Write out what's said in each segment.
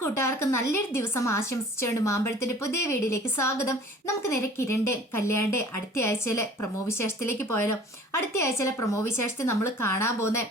കൂട്ടുകാർക്ക് നല്ലൊരു ദിവസം ആശംസിച്ചുകൊണ്ട് മാമ്പഴത്തിന്റെ പുതിയ വീഡിയോയിലേക്ക് സ്വാഗതം. നമുക്ക് നേരെ കിരണ്ട് കല്യാണ്ട് അടുത്ത ആഴ്ചയിലെ പ്രമോ വിശേഷത്തിലേക്ക് പോയാലോ? അടുത്ത ആഴ്ചയിലെ പ്രമോ വിശേഷത്തിൽ നമ്മൾ കാണാൻ പോകുന്ന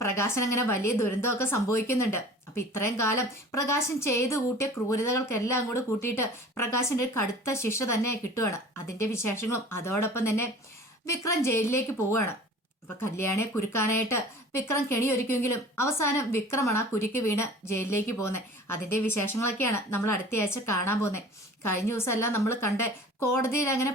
പ്രകാശൻ അങ്ങനെ വലിയ ദുരന്തമൊക്കെ സംഭവിക്കുന്നുണ്ട്. അപ്പൊ ഇത്രയും കാലം പ്രകാശൻ ചെയ്തു കൂട്ടിയ ക്രൂരതകൾക്കെല്ലാം കൂടെ കൂട്ടിയിട്ട് പ്രകാശന്റെ ഒരു കടുത്ത ശിക്ഷ തന്നെ കിട്ടുവാണ്. അതിന്റെ വിശേഷങ്ങളും അതോടൊപ്പം തന്നെ വിക്രം ജയിലിലേക്ക് പോവുകയാണ്. അപ്പൊ കല്യാണിയെ കുരുക്കാനായിട്ട് വിക്രം കെണിയൊരുക്കുമെങ്കിലും അവസാനം വിക്രമാണ് ആ കുരുക്ക് വീണ് ജയിലിലേക്ക് പോകുന്നത് അതിന്റെ വിശേഷങ്ങളൊക്കെയാണ് നമ്മൾ അടുത്തയാഴ്ച കാണാൻ പോകുന്നത് കഴിഞ്ഞ ദിവസമെല്ലാം നമ്മൾ കണ്ട കോടതിയിൽ അങ്ങനെ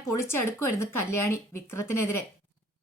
പൊളിച്ചെടുക്കുമായിരുന്നു കല്യാണി വിക്രത്തിനെതിരെ.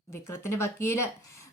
വിക്രത്തിന്റെ വക്കീൽ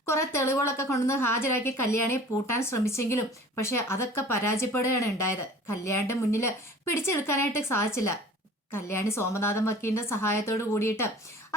കുറെ തെളിവുകളൊക്കെ കൊണ്ടുവന്ന് ഹാജരാക്കി കല്യാണിയെ പൂട്ടാൻ ശ്രമിച്ചെങ്കിലും പക്ഷെ അതൊക്കെ പരാജയപ്പെടുകയാണ് ഉണ്ടായത്. കല്യാണിന്റെ മുന്നിൽ പിടിച്ചെടുക്കാനായിട്ട് സാധിച്ചില്ല. കല്യാണി സോമനാഥൻ വക്കീലിന്റെ സഹായത്തോട് കൂടിയിട്ട്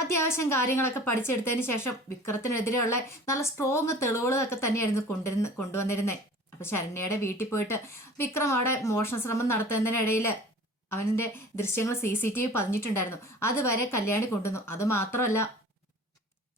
അത്യാവശ്യം കാര്യങ്ങളൊക്കെ പഠിച്ചെടുത്തതിന് ശേഷം വിക്രത്തിനെതിരെയുള്ള നല്ല സ്ട്രോങ് തെളിവുകളൊക്കെ തന്നെയായിരുന്നു കൊണ്ടിരുന്ന കൊണ്ടുവന്നിരുന്നത് അപ്പൊ ശരണ്യയുടെ വീട്ടിൽ പോയിട്ട് വിക്രം അവിടെ മോഷണ ശ്രമം നടത്തുന്നതിനിടയിൽ അവന്റെ ദൃശ്യങ്ങൾ സി സി ടി വി പതിഞ്ഞിട്ടുണ്ടായിരുന്നു. അതുവരെ കല്യാണി കൊണ്ടുവന്നു. അത് മാത്രമല്ല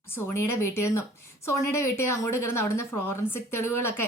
സോണിയുടെ വീട്ടിൽ നിന്നും സോണിയുടെ വീട്ടിൽ അങ്ങോട്ട് കിടന്ന് അവിടുന്ന് ഫോറൻസിക് തെളിവുകളൊക്കെ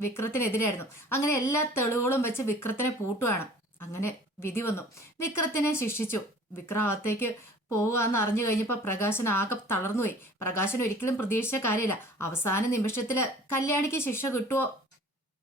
വിക്രത്തിനെതിരായിരുന്നു. അങ്ങനെ എല്ലാ തെളിവുകളും വെച്ച് വിക്രത്തിനെ പൂട്ടുവാണ്. അങ്ങനെ വിധി വന്നു. വിക്രത്തിനെ ശിക്ഷിച്ചു. വിക്രം അകത്തേക്ക് പോവുകയെന്ന് അറിഞ്ഞു കഴിഞ്ഞപ്പോൾ പ്രകാശൻ ആകെ തളർന്നുപോയി. പ്രകാശൻ ഒരിക്കലും പ്രതീക്ഷിച്ച കാര്യമില്ല. അവസാന നിമിഷത്തിൽ കല്യാണിക്ക് ശിക്ഷ കിട്ടുമോ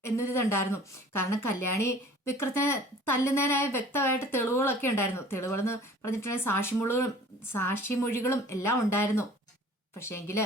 എന്നൊരിതുണ്ടായിരുന്നു കാരണം കല്യാണി വിക്രത്തിനെ തല്ലുന്നതിനായ വ്യക്തമായിട്ട് തെളിവുകളൊക്കെ ഉണ്ടായിരുന്നു. തെളിവുകളെന്ന് പറഞ്ഞിട്ടുണ്ടെങ്കിൽ സാക്ഷിമൊഴികളും സാക്ഷിമൊഴികളും എല്ലാം ഉണ്ടായിരുന്നു. പക്ഷേ എങ്കിൽ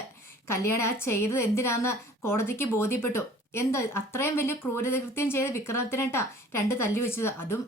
കല്യാണി ആ ചെയ്തത് എന്തിനാന്ന് കോടതിക്ക് ബോധ്യപ്പെട്ടു. എന്ത്? അത്രയും വലിയ ക്രൂരകൃത്യം ചെയ്ത് വിക്രമത്തിനട്ടാ രണ്ട് തല്ലി വെച്ചത് അതും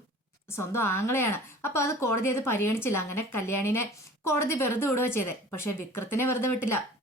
സ്വന്തം ആങ്ങളെയാണ്. അപ്പൊ അത് കോടതി അത് പരിഗണിച്ചില്ല. അങ്ങനെ കല്യാണിനെ കോടതി വെറുതെ വിടുക ചെയ്തേ. പക്ഷെ വിക്രത്തിനെ വെറുതെ വിട്ടില്ല.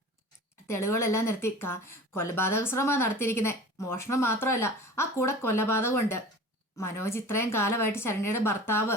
തെളിവുകളെല്ലാം നിർത്തി. കൊലപാതക ശ്രമമാണ് നടത്തിയിരിക്കുന്നത്. മോഷണം മാത്രമല്ല ആ കൂടെ കൊലപാതകമുണ്ട്. മനോജ് ഇത്രയും കാലമായിട്ട് ശരണ്യയുടെ ഭർത്താവ്.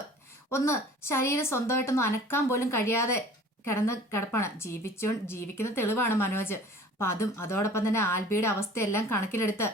ഒന്ന് ശരീരം സ്വന്തമായിട്ടൊന്നും അനക്കാൻ പോലും കഴിയാതെ കിടന്ന് കിടപ്പാണ്. ജീവിച്ചോ ജീവിക്കുന്ന തെളിവാണ് മനോജ്. അപ്പൊ അതും അതോടൊപ്പം തന്നെ ആൽബിയുടെ അവസ്ഥയെല്ലാം കണക്കിലെടുത്ത്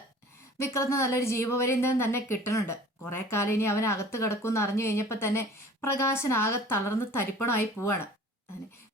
വിക്രത്തിന് നല്ലൊരു ജീവപര്യന്തം തന്നെ കിട്ടുന്നുണ്ട്. കുറെ കാലം ഇനി അവൻ അകത്ത് കിടക്കുമെന്ന് അറിഞ്ഞു കഴിഞ്ഞപ്പോൾ തന്നെ പ്രകാശൻ ആകെ തളർന്ന് തരിപ്പണമായി പോവാണ്.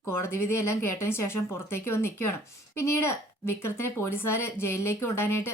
കോടതി വിധിയെല്ലാം കേട്ടതിന് ശേഷം പുറത്തേക്ക് വന്ന് നിൽക്കുകയാണ്. പിന്നീട് വിക്രത്തിനെ പോലീസുകാർ ജയിലിലേക്ക് കൊണ്ടുവാനായിട്ട്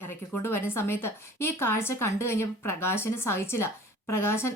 ഇറക്കിക്കൊണ്ട് വരുന്ന സമയത്ത് ഈ കാഴ്ച കണ്ടു കഴിഞ്ഞപ്പോൾ പ്രകാശന് സഹിച്ചില്ല. പ്രകാശൻ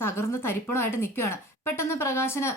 തകർന്ന് തരിപ്പണമായിട്ട് നിൽക്കുകയാണ്. പെട്ടെന്ന് പ്രകാശന്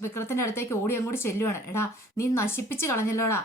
വിക്രത്തിന്റെ അടുത്തേക്ക് ഓടി അങ്ങോട്ട് ചെല്ലുവാണ്. എടാ നീ നശിപ്പിച്ച് കളഞ്ഞല്ലോടാ.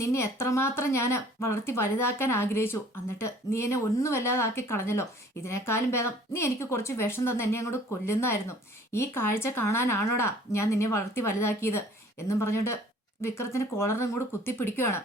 നിന്നെ എത്രമാത്രം ഞാൻ വളർത്തി വലുതാക്കാൻ ആഗ്രഹിച്ചു. എന്നിട്ട് നീ എന്നെ ഒന്നുമല്ലാതാക്കി കളഞ്ഞല്ലോ. ഇതിനേക്കാളും ഭേദം നീ എനിക്ക് കുറച്ച് വിഷം തന്ന് എന്നെ അങ്ങോട്ട് കൊല്ലുന്നായിരുന്നു ഈ കാഴ്ച കാണാനാണോടാ ഞാൻ നിന്നെ വളർത്തി വലുതാക്കിയത് എന്നും പറഞ്ഞുകൊണ്ട് വിക്രത്തിന് കോളറിനും കൂടെ കുത്തിപ്പിടിക്കുകയാണ്.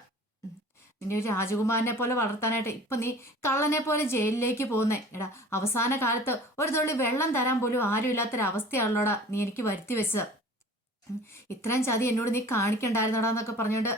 നിന്നെ ഒരു രാജകുമാരനെ പോലെ വളർത്താനായിട്ട് ഇപ്പൊ നീ കള്ളനെ പോലെ ജയിലിലേക്ക് പോകുന്നേ. എടാ അവസാന കാലത്ത് ഒരു തുള്ളി വെള്ളം തരാൻ പോലും ആരുമില്ലാത്തൊരവസ്ഥയാണല്ലോടാ നീ എനിക്ക് വരുത്തി വെച്ചത്. ഇത്രയും ചതി എന്നോട് നീ കാണിക്കണ്ടായിരുന്നോടാ എന്നൊക്കെ പറഞ്ഞുകൊണ്ട്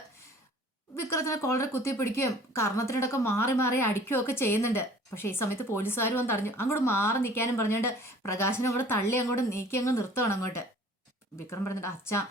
വിക്രത്തിനെ കോളറെ കുത്തി പിടിക്കുകയും കർണത്തിനോടൊക്കെ മാറി മാറി അടിക്കുകയും ഒക്കെ ചെയ്യുന്നുണ്ട്. പക്ഷെ ഈ സമയത്ത് പോലീസുകാർ വന്ന് തടഞ്ഞു. അങ്ങോട്ട് മാറി നിൽക്കാനും പറഞ്ഞുകൊണ്ട് പ്രകാശിനെ അങ്ങോട്ട് തള്ളി അങ്ങോട്ട് നീക്കി അങ്ങ് നിർത്തുകയാണ് അങ്ങോട്ട്. വിക്രം പറഞ്ഞിട്ട് അച്ഛാ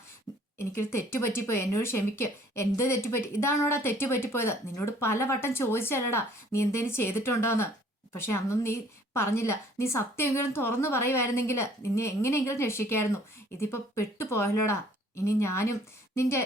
എനിക്കൊരു തെറ്റ് പറ്റിപ്പോയി. എന്നോട് ക്ഷമിക്ക്. എന്ത് തെറ്റ് പറ്റി? ഇതാണോടാ തെറ്റ് പറ്റിപ്പോയത്? നിന്നോട് പല വട്ടം ചോദിച്ചല്ലടാ. നീ എന്തേലും ചെയ്തിട്ടുണ്ടോന്ന്? പക്ഷെ അന്നും നീ പറഞ്ഞില്ല. നീ സത്യമെങ്കിലും തുറന്നു പറയുമായിരുന്നെങ്കിൽ നിന്നെ എങ്ങനെയെങ്കിലും രക്ഷിക്കായിരുന്നു. ഇതിപ്പോ പെട്ടുപോയല്ലോടാ. ഇനി ഞാനും നിന്റെ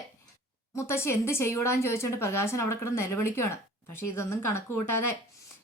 മുത്തശ്ശി എന്ത് ചെയ്യൂടാന്ന് ചോദിച്ചുകൊണ്ട് പ്രകാശൻ അവിടെ കിടന്ന് നിലവിളിക്കുകയാണ് പക്ഷെ ഇതൊന്നും കണക്ക് കൂട്ടാതെ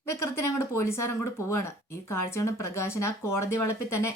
വിക്രത്തിന് അങ്ങോട്ട് പോലീസുകാർ അങ്ങോട്ട് പോവാണ്. ഈ കാഴ്ച കൊണ്ട് പ്രകാശൻ ആ കോടതി വളപ്പിൽ തന്നെ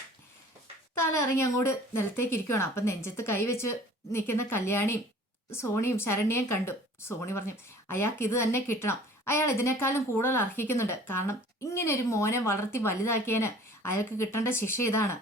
തല ഇറങ്ങി അങ്ങോട്ട് നിലത്തേക്ക് ഇരിക്കുകയാണ് അപ്പം നെഞ്ചത്ത് കൈവച്ച് നിൽക്കുന്ന കല്യാണിയും സോണിയും ശരണ്യയും കണ്ടു. സോണി പറഞ്ഞു അയാൾക്ക് ഇത് തന്നെ കിട്ടണം. അയാൾ ഇതിനേക്കാളും കൂടുതൽ അർഹിക്കുന്നുണ്ട്. കാരണം ഇങ്ങനെ ഒരു മോനെ വളർത്തി വലുതാക്കിയതിന് അയാൾക്ക് കിട്ടേണ്ട ശിക്ഷ ഇതാണ്.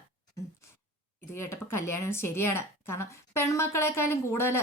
ഇത് കേട്ടപ്പോൾ കല്യാണം ശരിയാണ്. കാരണം പെൺമക്കളെക്കാളും കൂടുതൽ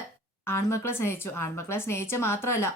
ആൺമക്കളെ സ്നേഹിച്ചു. ആൺമക്കളെ സ്നേഹിച്ച മാത്രമല്ല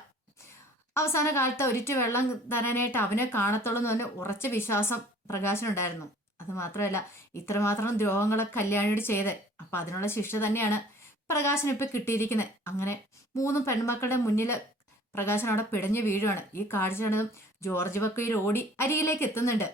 അവസാന കാലത്ത് ഒരിറ്റ് വെള്ളം തരാനായിട്ട് അവനെ കാണത്തുള്ളൂ എന്ന് പറഞ്ഞ ഉറച്ച വിശ്വാസം പ്രകാശനുണ്ടായിരുന്നു അത് മാത്രമല്ല ഇത്രമാത്രം ദ്രോഹങ്ങളെ കല്യാണിയോട് ചെയ്ത് അപ്പൊ അതിനുള്ള ശിക്ഷ തന്നെയാണ് പ്രകാശൻ കിട്ടിയിരിക്കുന്നത്. അങ്ങനെ മൂന്നും പെൺമക്കളുടെ മുന്നിൽ പ്രകാശൻ അവിടെ പിടഞ്ഞു വീഴുവാണ്. ഈ കാഴ്ചയാണ് ജോർജ് വക്കയിൽ ഓടി അരിയിലേക്ക് എത്തുന്നുണ്ട്.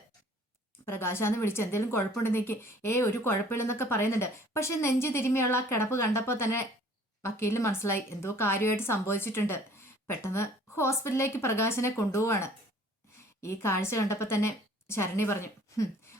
പ്രകാശാന്ന് വിളിച്ച് എന്തെങ്കിലും കുഴപ്പമുണ്ടെന്നേക്ക് ഏ ഒരു കുഴപ്പമില്ലെന്നൊക്കെ പറയുന്നുണ്ട്. പക്ഷെ നെഞ്ച് തിരുമിയുള്ള ആ കിടപ്പ് കണ്ടപ്പോൾ തന്നെ വക്കീലിന് മനസ്സിലായി. എന്തോ കാര്യമായിട്ട് സംഭവിച്ചിട്ടുണ്ട്. പെട്ടെന്ന് ഹോസ്പിറ്റലിലേക്ക് പ്രകാശനെ കൊണ്ടുപോവാണ്. ഈ കാഴ്ച കണ്ടപ്പോൾ തന്നെ ശരണി പറഞ്ഞു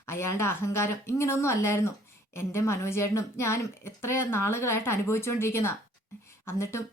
അയാളുടെ അഹങ്കാരം ഇങ്ങനൊന്നും അല്ലായിരുന്നു. എന്റെ മനോജേട്ടനും ഞാനും എത്ര നാളുകളായിട്ട് അനുഭവിച്ചുകൊണ്ടിരിക്കുന്ന. എന്നിട്ടും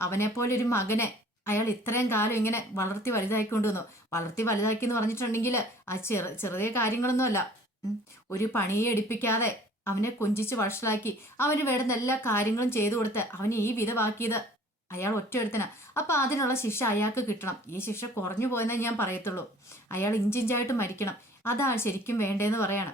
അവനെപ്പോലൊരു മകനെ അയാൾ ഇത്രയും കാലം ഇങ്ങനെ വളർത്തി വലുതാക്കിക്കൊണ്ട് വന്നു. വളർത്തി വലുതാക്കി എന്ന് പറഞ്ഞിട്ടുണ്ടെങ്കിൽ ആ ചെറു ചെറിയ കാര്യങ്ങളൊന്നുമല്ല. ഒരു പണിയെ എടുപ്പിക്കാതെ അവനെ കൊഞ്ചിച്ച് വഷളാക്കി അവന് വേണ്ടുന്ന എല്ലാ കാര്യങ്ങളും ചെയ്തു കൊടുത്ത് അവനെ ഈ വിധമാക്കിയത് അയാൾ ഒറ്റയെടുത്തന അപ്പൊ അതിനുള്ള ശിക്ഷ അയാൾക്ക് കിട്ടണം. ഈ ശിക്ഷ കുറഞ്ഞു പോയെന്നേ ഞാൻ പറയത്തുള്ളൂ. അയാൾ ഇഞ്ചിഞ്ചായിട്ട് മരിക്കണം. അതാണ് ശരിക്കും വേണ്ടതെന്ന് പറയാണ്.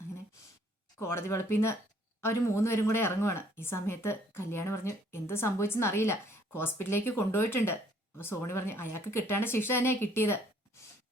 അങ്ങനെ കോടതി വെളുപ്പിൽ നിന്ന് അവർ മൂന്നുപേരും കൂടെ ഇറങ്ങുവാണ്. ഈ സമയത്ത് കല്യാണം പറഞ്ഞു എന്ത് സംഭവിച്ചെന്ന് അറിയില്ല ഹോസ്പിറ്റലിലേക്ക് കൊണ്ടുപോയിട്ടുണ്ട്. അപ്പോൾ സോണി പറഞ്ഞു അയാൾക്ക് കിട്ടേണ്ട ശിക്ഷ തന്നെയാണ് കിട്ടിയത്.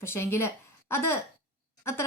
പക്ഷേങ്കിൽ അത് അത്ര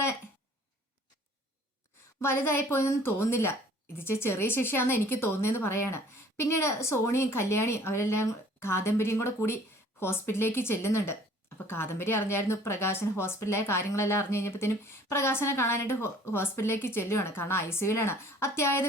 വലുതായി പോയെന്നൊന്നും തോന്നുന്നില്ല. ഇത് ചെറിയ ശിക്ഷയാണെന്ന് എനിക്ക് തോന്നിയെന്ന് പറയാണ്. പിന്നീട് സോണിയും കല്യാണിയും അവരെല്ലാം കാദംബരിയും കൂടെ കൂടി ഹോസ്പിറ്റലിലേക്ക് ചെല്ലുന്നുണ്ട്. അപ്പൊ കാദംബരി അറിഞ്ഞായിരുന്നു പ്രകാശന ഹോസ്പിറ്റലിലെ കാര്യങ്ങളെല്ലാം അറിഞ്ഞു കഴിഞ്ഞപ്പോഴത്തേനും പ്രകാശനെ കാണാനായിട്ട് ഹോസ്പിറ്റലിലേക്ക് ചെല്ലുവാണ്. കാരണം ഐ സിയുലാണ് അത്യാഹിത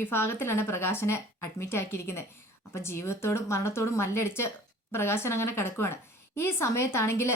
വിഭാഗത്തിലാണ് പ്രകാശനെ അഡ്മിറ്റ് ആക്കിയിരിക്കുന്നത്. അപ്പൊ ജീവിതത്തോടും മരണത്തോടും മല്ലടിച്ച് പ്രകാശൻ അങ്ങനെ കിടക്കുവാണ്. ഈ സമയത്താണെങ്കിൽ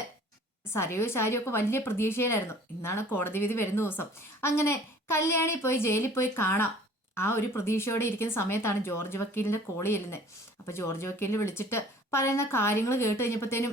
സരയോ ശാരിയോ ഒക്കെ വലിയ പ്രതീക്ഷയിലായിരുന്നു. ഇന്നാണ് കോടതി വിധി വരുന്ന ദിവസം. അങ്ങനെ കല്യാണി പോയി ജയിലിൽ പോയി കാണാം. ആ ഒരു പ്രതീക്ഷയോടെ ഇരിക്കുന്ന സമയത്താണ് ജോർജ് വക്കീലിന്റെ കോൾ ചെല്ലുന്നത്. അപ്പൊ ജോർജ് വക്കീലിനെ വിളിച്ചിട്ട് പറയുന്ന കാര്യങ്ങൾ കേട്ട് കഴിഞ്ഞപ്പോഴത്തേനും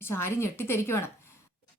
ഷാരി ഞെട്ടിത്തെരിക്കുവാണ്.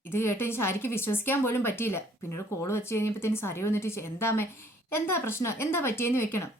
ഇത് കേട്ട് ശാരിക്ക് വിശ്വസിക്കാൻ പോലും പറ്റിയില്ല. പിന്നീട് കോൾ വെച്ച് കഴിഞ്ഞപ്പോഴത്തേനും സരി വന്നിട്ട് എന്താമേ എന്താ പ്രശ്നം? എന്താ പറ്റിയെന്ന് വെക്കണം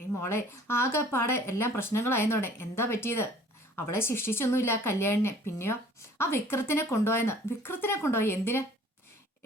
ഈ മോളെ ആകെപ്പാടെ എല്ലാം പ്രശ്നങ്ങളായെന്നോടെ. എന്താ പറ്റിയത്? അവളെ ശിക്ഷിച്ചൊന്നുമില്ല കല്യാണിനെ. പിന്നെയോ? ആ വിക്രത്തിനെ കൊണ്ടുപോയെന്ന്. വിക്രത്തിനെ കൊണ്ടുപോയി എന്തിന്?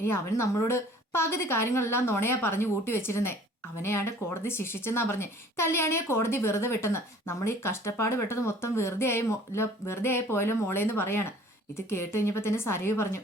ഈ അവൻ നമ്മളോട് പകുതി കാര്യങ്ങളെല്ലാം നുണയാ പറഞ്ഞു കൂട്ടി വെച്ചിരുന്നേ. അവനെയാണ് കോടതി ശിക്ഷിച്ചെന്നാ പറഞ്ഞ്. കല്യാണിയെ കോടതി വെറുതെ വിട്ടെന്ന്. നമ്മൾ ഈ കഷ്ടപ്പാട് വിട്ടത് മൊത്തം വെറുതെ ആയി വെറുതെ ആയി പോയാലോ മോളെ എന്ന് പറയാണ്. ഇത് കേട്ട് കഴിഞ്ഞപ്പോ തന്നെ സരയു പറഞ്ഞു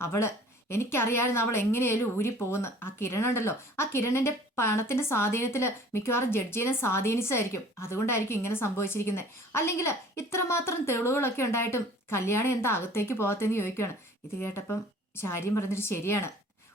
അവൾ എനിക്കറിയാമായിരുന്നു അവൾ എങ്ങനെയായാലും ഊരി പോകുന്നു ആ കിരൺ ഉണ്ടല്ലോ ആ കിരണന്റെ പണത്തിന്റെ സ്വാധീനത്തിൽ മിക്കവാറും ജഡ്ജിനെ സ്വാധീനിച്ചായിരിക്കും. അതുകൊണ്ടായിരിക്കും ഇങ്ങനെ സംഭവിച്ചിരിക്കുന്നത് അല്ലെങ്കിൽ ഇത്രമാത്രം തെളിവുകളൊക്കെ ഉണ്ടായിട്ടും കല്യാണം എന്താ അകത്തേക്ക് പോകാത്തെന്ന് ചോദിക്കുകയാണ് ഇത് കേട്ടപ്പം ശാര്യം പറഞ്ഞിട്ട് ശരിയാണ്.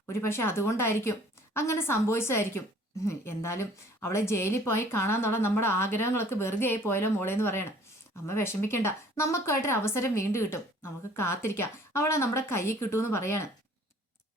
ഒരു പക്ഷെ അതുകൊണ്ടായിരിക്കും. അങ്ങനെ സംഭവിച്ചതായിരിക്കും. എന്തായാലും അവളെ ജയിലിൽ പോയി കാണാന്നുള്ള നമ്മുടെ ആഗ്രഹങ്ങളൊക്കെ വെറുതെ ആയി പോയാലോ മോളെ എന്ന് പറയണം. അമ്മ വിഷമിക്കണ്ട. നമുക്കായിട്ടൊരു അവസരം വീണ്ടും കിട്ടും. നമുക്ക് കാത്തിരിക്കാം. അവളെ നമ്മുടെ കയ്യിൽ കിട്ടുമെന്ന് പറയാണ്.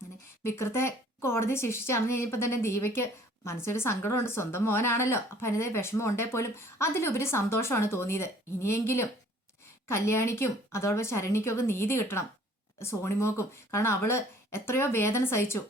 അങ്ങനെ വിക്രത്തെ കോടതി ശിക്ഷിച്ചറിഞ്ഞു കഴിഞ്ഞപ്പോൾ തന്നെ ദീപയ്ക്ക് മനസ്സൊരു സങ്കടമുണ്ട്. സ്വന്തം മോനാണല്ലോ. അപ്പം അതിന്റെ വിഷമം പോലും അതിലുപരി സന്തോഷമാണ് തോന്നിയത്. ഇനിയെങ്കിലും കല്യാണിക്കും അതോടൊപ്പം ശരണിക്കും ഒക്കെ നീതി കിട്ടണം. സോണിമോക്കും. കാരണം അവൾ എത്രയോ വേദന സഹിച്ചു.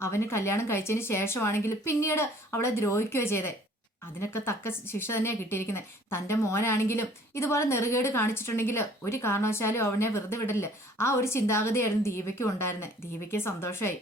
അവന് കല്യാണം കഴിച്ചതിന് ശേഷമാണെങ്കിൽ പിന്നീട് അവളെ ദ്രോഹിക്കുകയോ ചെയ്തേ. അതിനൊക്കെ തക്ക ശിക്ഷ തന്നെയാണ് കിട്ടിയിരിക്കുന്നത് തന്റെ മോനാണെങ്കിലും ഇതുപോലെ നെറുകേട് കാണിച്ചിട്ടുണ്ടെങ്കിൽ ഒരു കാരണവശാലും അവനെ വെറുതെ വിടില്ല ആ ഒരു ചിന്താഗതിയായിരുന്നു ദീപയ്ക്കും ഉണ്ടായിരുന്നത് ദീപയ്ക്ക് സന്തോഷമായി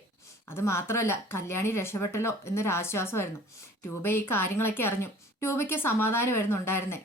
അത് മാത്രമല്ല കല്യാണി രക്ഷപ്പെട്ടല്ലോ എന്നൊരു ആശ്വാസമായിരുന്നു. രൂപ ഈ കാര്യങ്ങളൊക്കെ അറിഞ്ഞു. രൂപയ്ക്ക് സമാധാനമായിരുന്നു ഉണ്ടായിരുന്നത്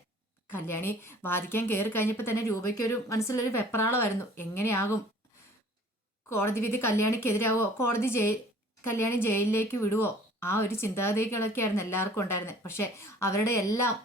കല്യാണി വാദിക്കാൻ കയറി കഴിഞ്ഞപ്പോൾ തന്നെ രൂപയ്ക്ക് ഒരു മനസ്സിലൊരു വെപ്രാളമായിരുന്നു. എങ്ങനെയാകും? കോടതി വിധി കല്യാണിക്കെതിരാവോ? കോടതി ജയി കല്യാണി ജയിലിലേക്ക് വിടുവോ? ആ ഒരു ചിന്താഗതികളൊക്കെ ആയിരുന്നു എല്ലാവർക്കും ഉണ്ടായിരുന്നത് പക്ഷെ അവരുടെ എല്ലാം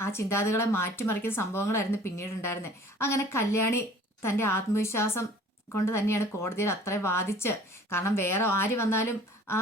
ആ ചിന്താഗതികളെ മാറ്റിമറിക്കുന്ന സംഭവങ്ങളായിരുന്നു പിന്നീട് ഉണ്ടായിരുന്നത് അങ്ങനെ കല്യാണി തന്റെ ആത്മവിശ്വാസം കൊണ്ട് തന്നെയാണ് കോടതിയിൽ അത്ര വാദിച്ച് കാരണം വേറെ ആര് വന്നാലും ആ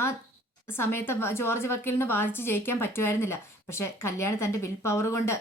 സമയത്ത് ജോർജ് വക്കീലിന് വാദിച്ച് ജയിക്കാൻ പറ്റുമായിരുന്നില്ല. പക്ഷെ കല്യാണി തന്റെ വിൽ പവർ കൊണ്ട്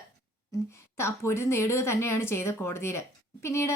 പൊരു നേടുക തന്നെയാണ് ചെയ്ത കോടതിയിൽ പിന്നീട്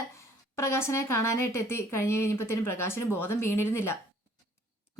പ്രകാശനെ കാണാനായിട്ട് എത്തി കഴിഞ്ഞ് കഴിഞ്ഞപ്പോഴത്തേനും പ്രകാശന് ബോധം വീണിരുന്നില്ല.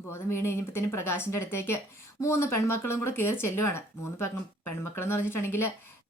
ബോധം വീണ് കഴിഞ്ഞപ്പോഴത്തേനും പ്രകാശിന്റെ അടുത്തേക്ക് മൂന്ന് പെൺമക്കളും കൂടെ കയറി ചെല്ലുവാണ്. മൂന്ന് പെൺ പെൺമക്കൾ എന്ന് പറഞ്ഞിട്ടുണ്ടെങ്കിൽ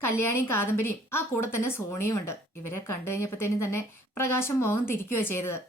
കല്യാണിയും കാദംബരിയും ആ കൂടെ തന്നെ സോണിയും ഉണ്ട്. ഇവരെ കണ്ടു കഴിഞ്ഞപ്പോഴത്തേനും തന്നെ പ്രകാശം മുഖം തിരിക്കുകയോ ചെയ്തത്.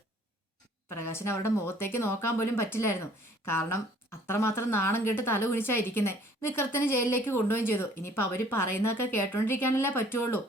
പ്രകാശന് അവരുടെ മുഖത്തേക്ക് നോക്കാൻ പോലും പറ്റില്ലായിരുന്നു. കാരണം അത്രമാത്രം നാണം കേട്ട് തല കുനിച്ചാ ഇരിക്കുന്നത് വിക്രത്തിനെ ജയിലിലേക്ക് കൊണ്ടുപോവുകയും ചെയ്തു. ഇനിയിപ്പോൾ അവർ പറയുന്നതൊക്കെ കേട്ടോണ്ടിരിക്കാനല്ലേ പറ്റുള്ളൂ.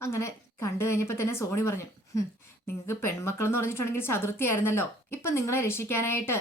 അങ്ങനെ കണ്ടു കഴിഞ്ഞപ്പോൾ തന്നെ സോണി പറഞ്ഞു നിങ്ങൾക്ക് പെൺമക്കൾ എന്ന് പറഞ്ഞിട്ടുണ്ടെങ്കിൽ ചതുർത്ഥിയായിരുന്നല്ലോ. ഇപ്പം നിങ്ങളെ രക്ഷിക്കാനായിട്ട്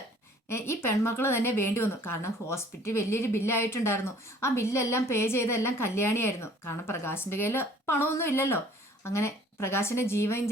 ഈ പെൺമക്കൾ തന്നെ വേണ്ടി വന്നു. കാരണം ഹോസ്പിറ്റൽ വലിയൊരു ബില്ലായിട്ടുണ്ടായിരുന്നു. ആ ബില്ലെല്ലാം പേ ചെയ്തെല്ലാം കല്യാണിയായിരുന്നു. കാരണം പ്രകാശിന്റെ കയ്യിൽ പണമൊന്നും ഇല്ലല്ലോ. അങ്ങനെ പ്രകാശിന്റെ ജീവൻ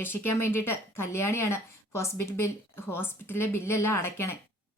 രക്ഷിക്കാൻ വേണ്ടിയിട്ട് കല്യാണിയാണ് ഹോസ്പിറ്റൽ ബിൽ ഹോസ്പിറ്റലിലെ ബില്ലെല്ലാം അടയ്ക്കണേ.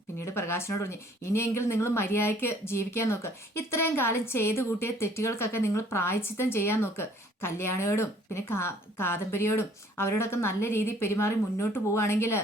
പിന്നീട് പ്രകാശനോട് പറഞ്ഞു ഇനിയെങ്കിലും നിങ്ങൾ മര്യാദയ്ക്ക് ജീവിക്കാൻ നോക്ക്. ഇത്രയും കാലം ചെയ്തു കൂട്ടിയ തെറ്റുകൾക്കൊക്കെ നിങ്ങൾ പ്രായച്ചിത്തം ചെയ്യാൻ നോക്ക്. കല്യാണിയോടും പിന്നെ കാ കാദംബരിയോടും അവരോടൊക്കെ നല്ല രീതിയിൽ പെരുമാറി മുന്നോട്ട് പോവുകയാണെങ്കിൽ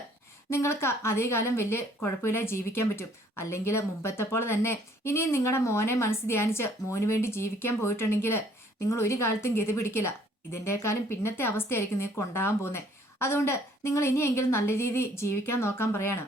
നിങ്ങൾക്ക് അതേ കാലം വലിയ കുഴപ്പമില്ല ജീവിക്കാൻ പറ്റും. അല്ലെങ്കിൽ മുമ്പത്തെ പോലെ തന്നെ ഇനിയും നിങ്ങളുടെ മോനെ മനസ്സ് ധ്യാനിച്ച് മോന് വേണ്ടി ജീവിക്കാൻ പോയിട്ടുണ്ടെങ്കിൽ നിങ്ങൾ ഒരു കാലത്തും ഗതി പിടിക്കില്ല. ഇതിന്റെക്കാളും പിന്നത്തെ അവസ്ഥയായിരിക്കും നിങ്ങൾക്ക് ഉണ്ടാകാൻ പോകുന്നത് അതുകൊണ്ട് നിങ്ങൾ ഇനിയെങ്കിലും നല്ല രീതിയിൽ ജീവിക്കാൻ നോക്കാൻ പറയാണ്.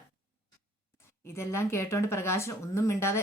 ഇതെല്ലാം കേട്ടോണ്ട് പ്രകാശൻ ഒന്നും മിണ്ടാതെ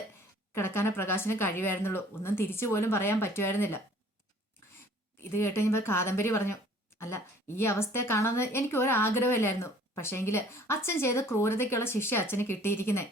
കിടക്കാനേ പ്രകാശന് കഴിയുമായിരുന്നുള്ളൂ. ഒന്നും തിരിച്ചു പോലും പറയാൻ പറ്റുമായിരുന്നില്ല. ഇത് കേട്ട് കഴിഞ്ഞപ്പോൾ കാദംബരി പറഞ്ഞു അല്ല ഈ അവസ്ഥയെ കാണാമെന്ന് എനിക്ക് ഒരാഗ്രഹമില്ലായിരുന്നു. പക്ഷേങ്കിൽ അച്ഛൻ ചെയ്ത ക്രൂരതയ്ക്കുള്ള ശിക്ഷ അച്ഛന് കിട്ടിയിരിക്കുന്നേ.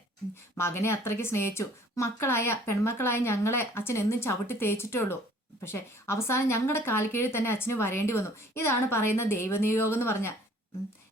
മകനെ അത്രയ്ക്ക് സ്നേഹിച്ചു. മക്കളായ പെൺമക്കളായ ഞങ്ങളെ അച്ഛൻ എന്നും ചവിട്ടി തേച്ചിട്ടേ ഉള്ളൂ പക്ഷെ അവസാനം ഞങ്ങളുടെ കാൽക്കീഴിൽ തന്നെ അച്ഛന് വരേണ്ടി വന്നു. ഇതാണ് പറയുന്ന ദൈവനിയോഗം എന്ന് പറഞ്ഞ.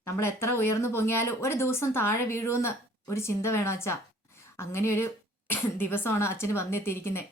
നമ്മൾ എത്ര ഉയർന്നു പൊങ്ങിയാലും ഒരു ദിവസം താഴെ വീഴുമെന്ന് ഒരു ചിന്ത വേണം അച്ഛ. അങ്ങനെ ഒരു ദിവസമാണ് അച്ഛന് വന്നെത്തിയിരിക്കുന്നത്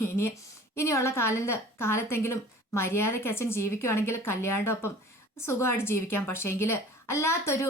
ഇനി ഇനിയുള്ള കാലിൽ കാലത്തെങ്കിലും മര്യാദയ്ക്ക് അച്ഛൻ ജീവിക്കുവാണെങ്കിൽ കല്യാണിന്റെ ഒപ്പം സുഖമായിട്ട് ജീവിക്കാം. പക്ഷേങ്കിൽ അല്ലാത്തൊരു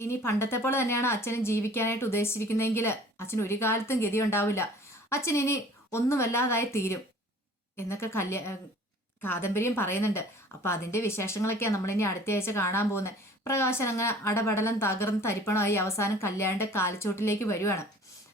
ഇനി പണ്ടത്തെ പോലെ തന്നെയാണ് അച്ഛനും ജീവിക്കാനായിട്ട് ഉദ്ദേശിച്ചിരിക്കുന്നതെങ്കിൽ അച്ഛൻ ഒരു കാലത്തും ഗതി ഉണ്ടാവില്ല അച്ഛൻ ഇനി ഒന്നുമല്ലാതായി തീരും എന്നൊക്കെ കല്യാ കാദംബരിയും പറയുന്നുണ്ട്. അപ്പൊ അതിന്റെ വിശേഷങ്ങളൊക്കെയാണ് നമ്മളിനി അടുത്ത ആഴ്ച കാണാൻ പോകുന്നത് പ്രകാശൻ അങ്ങനെ അടപടലം തകർന്ന് തരിപ്പണമായി അവസാനം കല്യാണിന്റെ കാലച്ചോട്ടിലേക്ക് വരുവാണ്.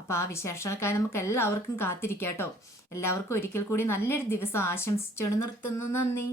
അപ്പൊ ആ വിശേഷങ്ങൾക്കായി നമുക്ക് എല്ലാവർക്കും കാത്തിരിക്കാം കേട്ടോ എല്ലാവർക്കും ഒരിക്കൽ കൂടി നല്ലൊരു ദിവസം ആശംസിച്ചുകൊണ്ട് നിർത്തുന്നു. നന്ദി.